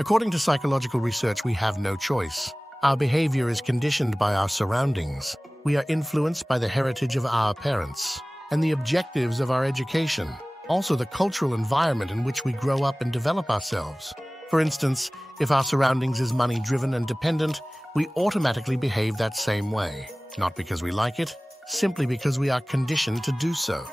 According to psychological research, we have no choice. Our behavior is conditioned by our surroundings. We are influenced by the heritage of our parents and the objectives of our education, also the cultural environment in which we grow up and develop ourselves. For instance, if our surroundings is money-driven and dependent, we automatically behave that same way, not because we like it, simply because we are conditioned to do so.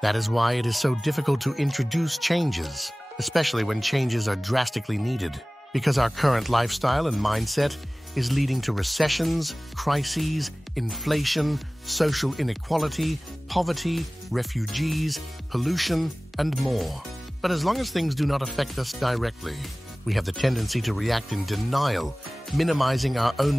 That is why it is so difficult to introduce changes, especially when changes are drastically needed because our current lifestyle and mindset is leading to recessions, crises, inflation, social inequality, poverty, refugees, pollution, and more. But as long as things do not affect us directly, we have the tendency to react in denial, minimizing our own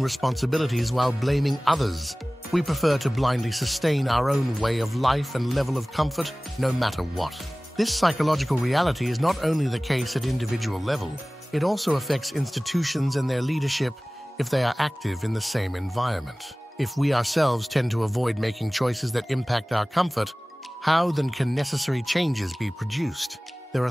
responsibilities while blaming others. We prefer to blindly sustain our own way of life and level of comfort, no matter what. This psychological reality is not only the case at individual level, it also affects institutions and their leadership if they are active in the same environment. If we ourselves tend to avoid making choices that impact our comfort, how then can necessary changes be produced? There are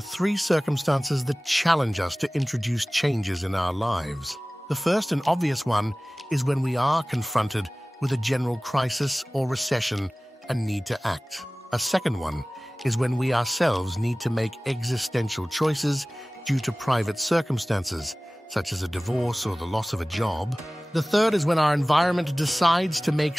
three circumstances that challenge us to introduce changes in our lives. The first and obvious one is when we are confronted with a general crisis or recession and need to act. A second one is when we ourselves need to make existential choices due to private circumstances, such as a divorce or the loss of a job. The third is when our environment decides to make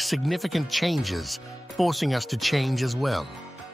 significant changes, forcing us to change as well.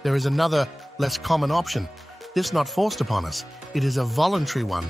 There is another, less common option. This not forced upon us. It is a voluntary one.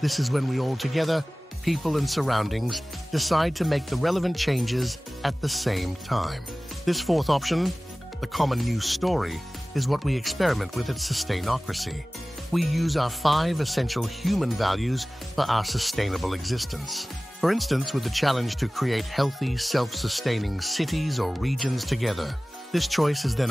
This is when we all together, people and surroundings, decide to make the relevant changes at the same time. This fourth option, the common news story, is what we experiment with at Sustainocracy we use our five essential human values for our sustainable existence. For instance, with the challenge to create healthy, self-sustaining cities or regions together. This choice is then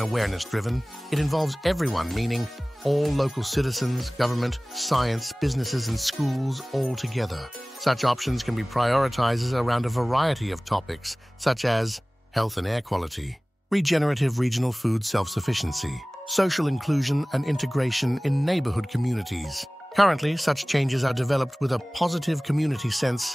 awareness-driven. It involves everyone, meaning all local citizens, government, science, businesses, and schools all together. Such options can be prioritized around a variety of topics, such as health and air quality, regenerative regional food self-sufficiency, social inclusion and integration in neighborhood communities. Currently, such changes are developed with a positive community sense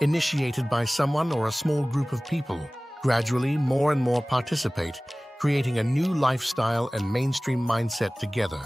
initiated by someone or a small group of people. Gradually, more and more participate, creating a new lifestyle and mainstream mindset together.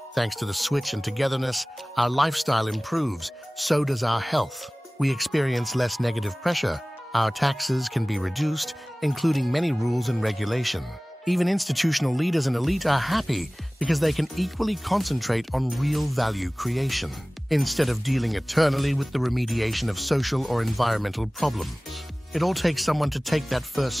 Thanks to the switch and togetherness, our lifestyle improves, so does our health. We experience less negative pressure, our taxes can be reduced, including many rules and regulation. Even institutional leaders and elite are happy because they can equally concentrate on real value creation, instead of dealing eternally with the remediation of social or environmental problems. It all takes someone to take that first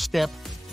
step,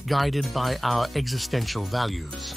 guided by our existential values.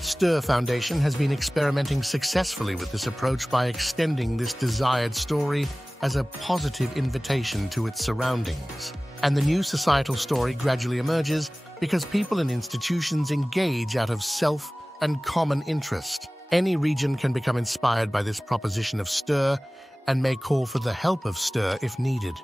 STIR Foundation has been experimenting successfully with this approach by extending this desired story as a positive invitation to its surroundings and the new societal story gradually emerges because people and institutions engage out of self and common interest. Any region can become inspired by this proposition of STIR and may call for the help of STIR if needed.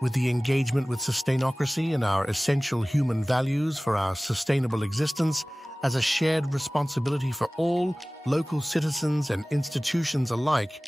With the engagement with sustainocracy and our essential human values for our sustainable existence as a shared responsibility for all local citizens and institutions alike,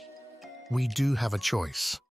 we do have a choice.